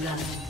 blood.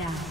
Shut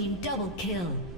team double kill.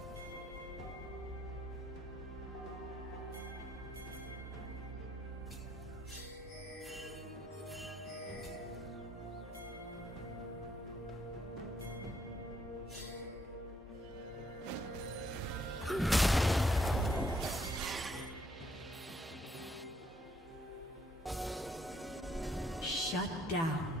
Down.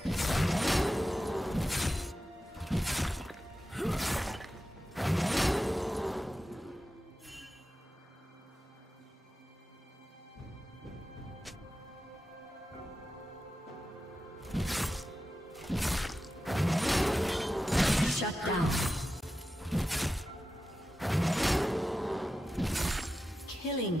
Killing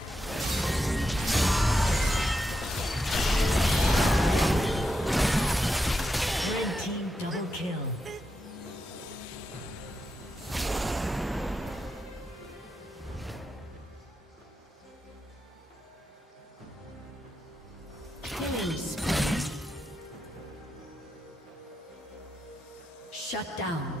Shut down.